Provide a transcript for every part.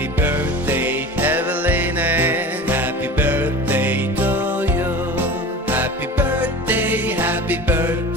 Happy birthday, Eveline. Happy birthday to you. Happy birthday, happy birthday.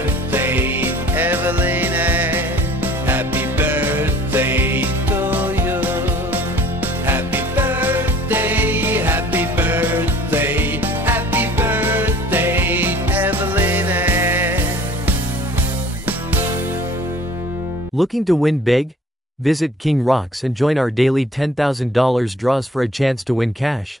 Looking to win big? Visit KingRox and join our daily $10,000 draws for a chance to win cash.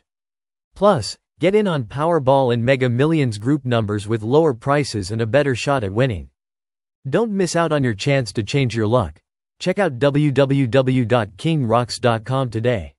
Plus, get in on Powerball and Mega Millions group numbers with lower prices and a better shot at winning. Don't miss out on your chance to change your luck. Check out www.kingrox.com today.